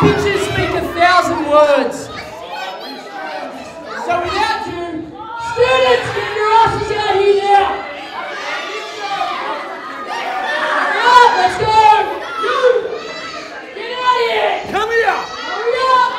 pictures speak a thousand words. So without you, students, get your asses out here now. Right, let's go. Get out here. Come here. Hurry up.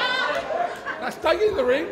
Now, stuck in the ring.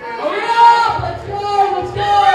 Hurry up. Let's go. Let's go.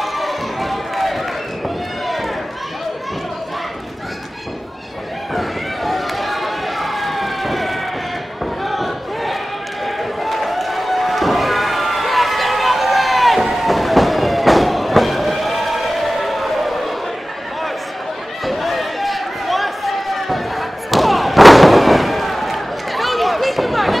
Come on.